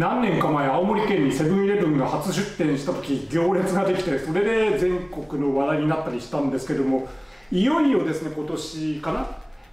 何年か前青森県にセブンイレブンが初出店した時行列ができてそれで全国の話題になったりしたんですけどもいよいよですね今年かな、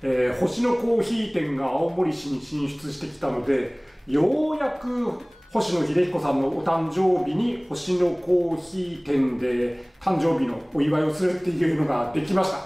えー、星野コーヒー店が青森市に進出してきたのでようやく星野秀彦さんのお誕生日に星野コーヒー店で誕生日のお祝いをするっていうのができました、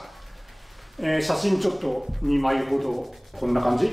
えー、写真ちょっと2枚ほどこんな感じ、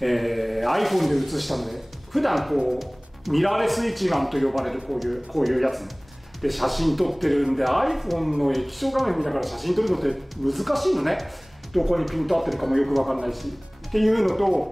えー、iPhone で写したので普段こうミラーレス一眼と呼ばれるこういうこういうやつ。で写真撮ってるんで iPhone の液晶画面見ながら写真撮るのって難しいのね。どこにピント合ってるかもよく分かんないし。っていうのと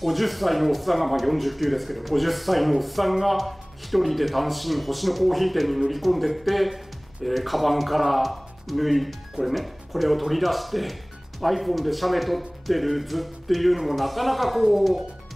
50歳のおっさんが、まあ、49ですけど50歳のおっさんが1人で単身星のコーヒー店に乗り込んでって、えー、カバンから縫いこれねこれを取り出して iPhone で写メ撮ってる図っていうのもなかなかこう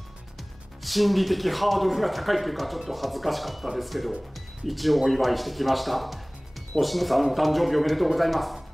心理的ハードルが高いというかちょっと恥ずかしかったですけど一応お祝いしてきました。星野さんお誕生日おめでとうございます。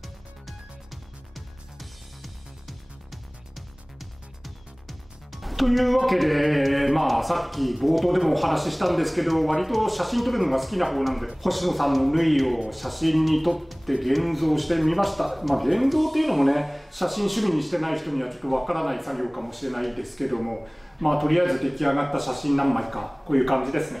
というわけで、まあ、さっき冒頭でもお話ししたんですけど割と写真撮るのが好きな方なので星野さんの縫いを写真に撮って現像してみました、まあ、現像っていうのもね写真趣味にしてない人にはちょっとわからない作業かもしれないですけどもまあとりあえず出来上がった写真何枚かこういう感じですね。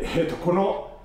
えっ、ー、とこの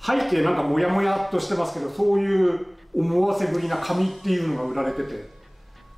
背景なんかモヤモヤっとしてますけどそういう思わせぶりな紙っていうのが売られてて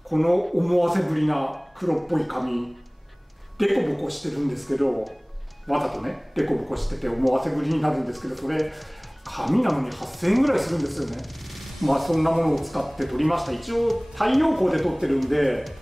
この思わせぶりな黒っぽい紙デコボコしてるんですけどわざとねでこぼこしてて思わせぶりになるんですけどそれ紙なのに8000円ぐらいするんですよね。まあそんなものを使って撮りました。一応太陽光で撮ってるんで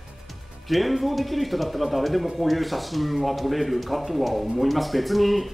現像できる人だったら誰でもこういう写真は撮れるかとは思います。別に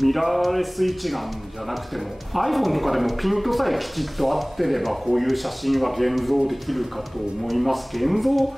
ミラーレス一眼じゃなくても iPhone とかでもピントさえきちっと合ってればこういう写真は現像できるかと思います。現像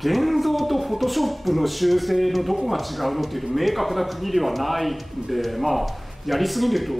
現像とフォトショップの修正のどこが違うのっていうと明確な区切りはないんでまあやりすぎると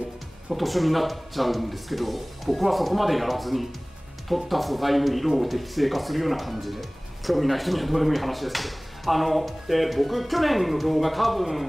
フォトショになっちゃうんですけど僕はそこまでやらずに撮った素材の色を適正化するような感じで。興味ない人にはどうでもいい話ですけど。あので僕去年の動画多分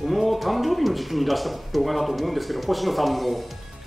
この誕生日の時期に出した動画だと思うんですけど星野さんの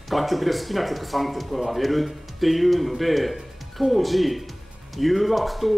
楽曲で好きな曲3曲をあげるっていうので当時誘惑とオ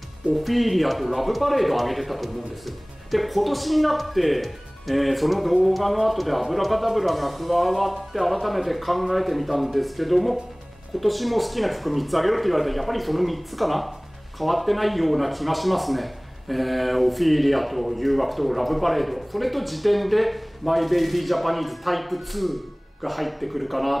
フィーリアとラブパレードを上げてたと思うんですで今年になって、えー、その動画の後でアブラカタブラが加わって改めて考えてみたんですけども今年も好きな曲3つあげろって言われてやっぱりその3つかな。変わってないような気がしますね、えー、オフィーリアと誘惑とラブパレード。それと時点でマイベイビージャパニーズタイプ2が入ってくるかな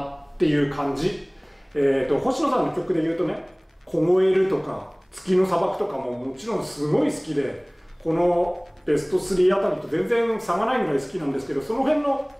っていう感じ。えーと星野さんの曲で言うとね凍えるとか月の砂漠とかももちろんすごい好きでこのベスト3あたりと全然差がないぐらい好きなんですけどその辺の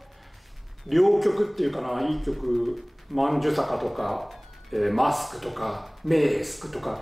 両曲っていうかないい曲「マンジュサカ」とか、えー、マスク」とか「メースク」とか、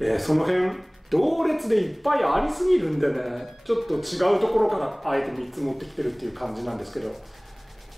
えー、その辺同列でいっぱいありすぎるんでねちょっと違うところからあえて3つ持ってきてるっていう感じなんですけど。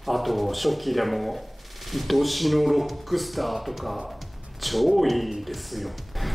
あと初期でも「愛しのロックスター」とか超いいですよ。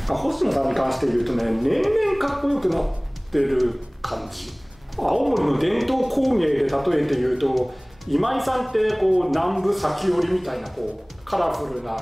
星野さんに関して言うとね年々かっこよくなってる感じ。青森の伝統工芸で例えて言うと今井さんってこう南部先折りみたいなこうカラフルな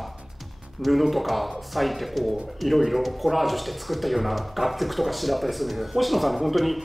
布とか裂いてこういろいろコラージュして作ったような楽曲とかしだったりするんだけど星野さん本当に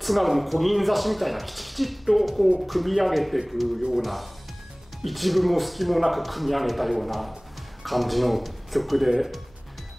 津軽の小銀刺しみたいなきちきちっとこう組み上げていくような一部も隙もなく組み上げたような感じの曲で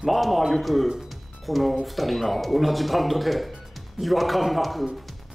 まあまあよくこの2人が同じバンドで違和感なく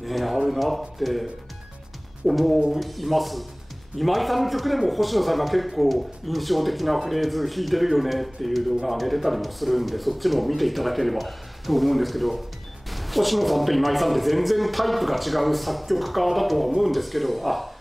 ねあるなって思います。今井さんの曲でも星野さんが結構印象的なフレーズ弾いてるよねっていう動画上げてたりもするんでそっちも見ていただければと思うんですけど星野さんと今井さんって全然タイプが違う作曲家だとは思うんですけどあ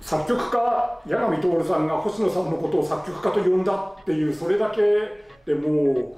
作曲家八神徹さんが星野さんのことを作曲家と呼んだっていうそれだけでもう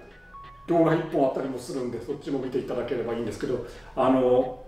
動画1本あったりもするんでそっちも見ていただければいいんですけどあの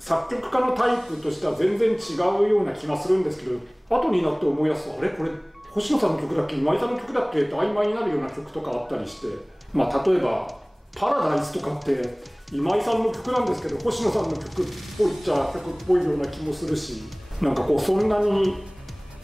作曲家のタイプとしては全然違うような気がするんですけど後になって思い出すとあれ？これ星野さんの曲だっけ？今井さんの曲だっけ？って曖昧になるような曲とかあったりしてまあ例えば「パラダイス」とかって今井さんの曲なんですけど星野さんの曲っぽいっちゃ曲っぽいような気もするしなんかこうそんなに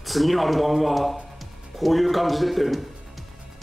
次のアルバムはこういう感じでって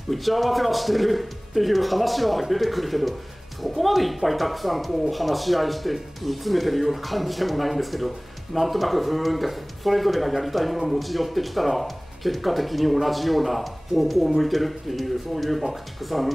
打ち合わせはしてるっていう話は出てくるけどそこまでいっぱいたくさんこう話し合いして煮詰めてるような感じでもないんですけどなんとなくふーんってそれぞれがやりたいものを持ち寄ってきたら結果的に同じような方向を向いてるっていうそういう爆竹さん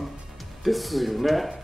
ですよね。